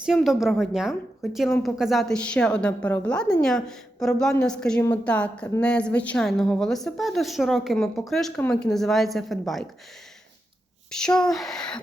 Всім доброго дня! Хотіла вам показати ще одне переобладнання. Переобладнання, скажімо так, незвичайного велосипеду з широкими покришками, який називається фетбайк. Що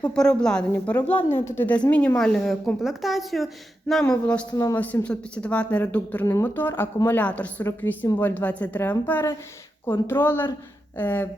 по переобладнанню? Переобладнання тут йде з мінімальною комплектацією. Нами було встановлено 750 ватний редукторний мотор, акумулятор 48 вольт 23 ампери, контролер, е,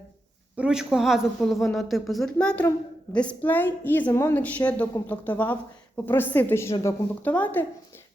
ручку газу половинного типу з вольтметром, дисплей, і замовник ще докомплектував, попросив точніше докомплектувати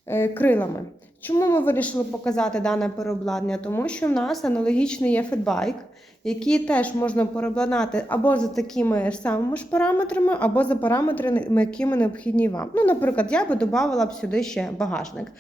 е, крилами. Чому ми вирішили показати дане переобладнання? Тому що в нас аналогічний є фетбайк, який теж можна переобладнати або за такими ж самими ж параметрами, або за параметрами, якими необхідні вам. Ну, наприклад, я би додавала б сюди ще багажник.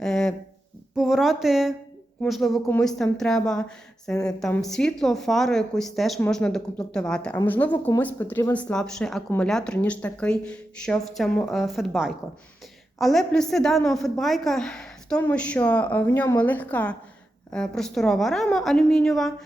Е, Повороти, можливо, комусь там треба, там світло, фару якусь теж можна докомплектувати. А можливо, комусь потрібен слабший акумулятор, ніж такий, що в цьому е, фетбайку. Але плюси даного фетбайка в тому, що е, в ньому легка е, просторова рама алюмінієва,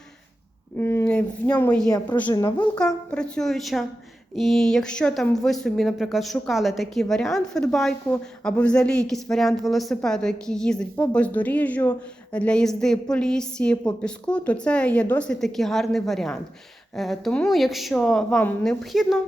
в ньому є пружинна вилка працююча. І якщо там ви собі, наприклад, шукали такий варіант фетбайку, або взагалі якийсь варіант велосипеду, який їздить по бездоріжжю для їзди по лісі, по піску, то це є досить такий гарний варіант. Е, Тому, якщо вам необхідно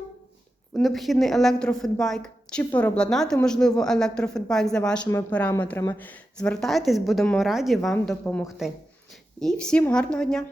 необхідний електрофетбайк, чи переобладнати, можливо, електрофетбайк за вашими параметрами, звертайтесь, будемо раді вам допомогти. І всім гарного дня!